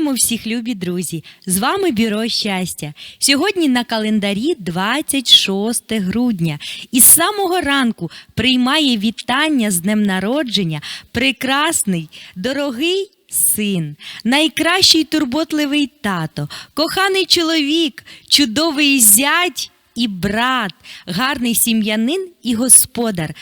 Вітаємо всіх, любі друзі! З вами Бюро щастя. Сьогодні на календарі 26 грудня. І з самого ранку приймає вітання з днем народження прекрасний, дорогий син, найкращий турботливий тато, коханий чоловік, чудовий зять. І брат, гарний сім'янин і господар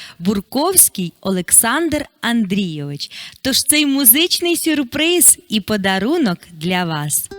Бурковський Олександр Андрійович. Тож цей музичний сюрприз і подарунок для вас.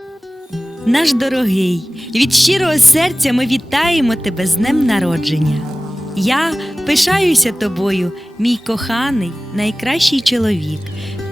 Наш дорогий, від щирого серця ми вітаємо тебе з днем народження. Я пишаюся тобою, мій коханий, найкращий чоловік.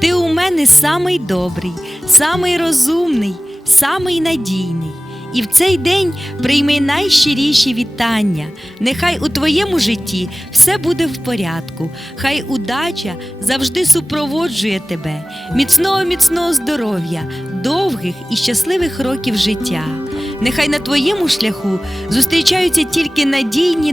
Ти у мене самий добрий, самий розумний, самий надійний. І в цей день прийми найщиріші вітання. Нехай у твоєму житті все буде в порядку. Хай удача завжди супроводжує тебе, міцного, міцного здоров'я, довгих і щасливих років життя. Нехай на твоєму шляху зустрічаються тільки надійні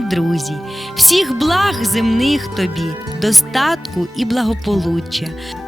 друзі, всіх благ земних тобі, достатку і благополуччя.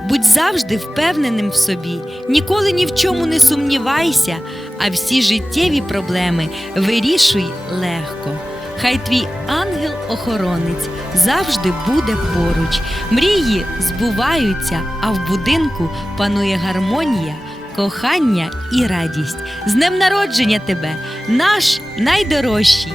Будь завжди впевненим в собі, ніколи ні в чому не сумнівайся, а всі життєві проблеми вирішуй легко. Хай твій ангел-охоронець завжди буде поруч. Мрії збуваються, а в будинку панує гармонія, кохання і радість. З днем народження тебе, наш найдорожчий,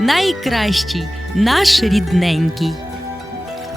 найкращий, наш рідненький.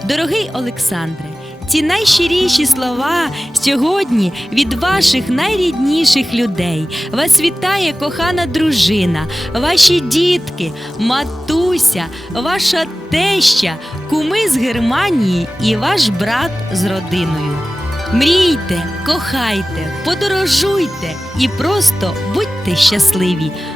Дорогий Олександре, ці найщиріші слова сьогодні від ваших найрідніших людей. Вас вітає кохана дружина, ваші дітки, матуся, ваша теща, куми з Германії і ваш брат з родиною. Мрійте, кохайте, подорожуйте і просто будьте щасливі.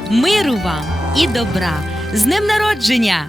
Миру вам і добра! З днем народження!